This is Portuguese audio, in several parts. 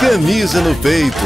Camisa no peito,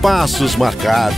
passos marcados,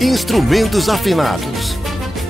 instrumentos afinados,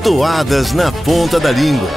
toadas na ponta da língua.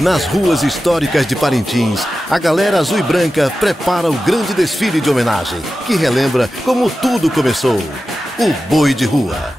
Nas ruas históricas de Parintins, a galera azul e branca prepara o grande desfile de homenagem, que relembra como tudo começou: o boi de rua.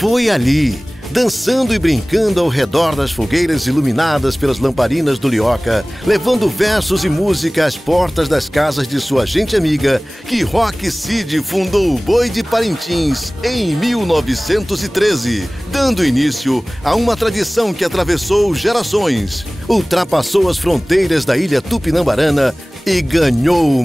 Foi ali dançando e brincando ao redor das fogueiras iluminadas pelas lamparinas do Lioca, levando versos e música às portas das casas de sua gente amiga, que Rock Cid fundou o Boi de Parintins em 1913, dando início a uma tradição que atravessou gerações, ultrapassou as fronteiras da ilha Tupinambarana e ganhou o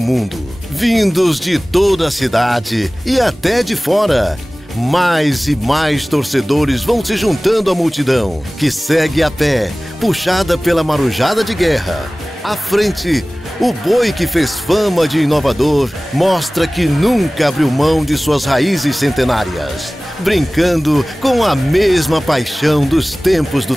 mundo. Vindos de toda a cidade e até de fora, mais e mais torcedores vão se juntando à multidão, que segue a pé, puxada pela marujada de guerra. À frente, o boi que fez fama de inovador mostra que nunca abriu mão de suas raízes centenárias, brincando com a mesma paixão dos tempos do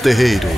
terreiro.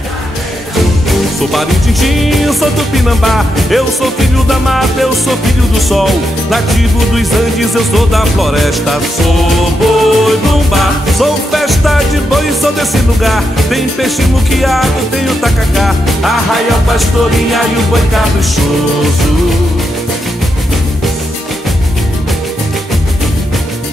Sou Parintintim, sou Tupinambá Eu sou filho da mata, eu sou filho do sol. Nativo dos Andes, eu sou da floresta Sou boi bumbá, sou festa de boi, sou desse lugar. Tem peixe muquiado, tem o tacacá. Arraial, pastorinha e o boi caprichoso